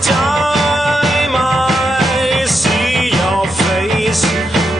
time I see your face.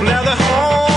Now the whole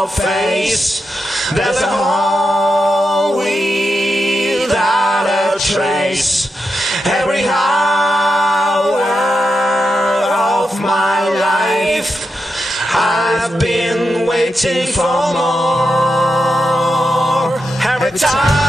your face. There's a hole without a trace. Every hour of my life, I've been waiting for more. Every time.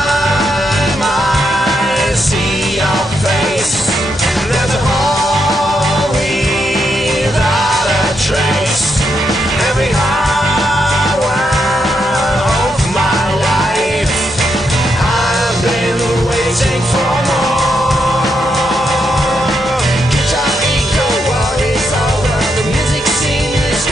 waiting for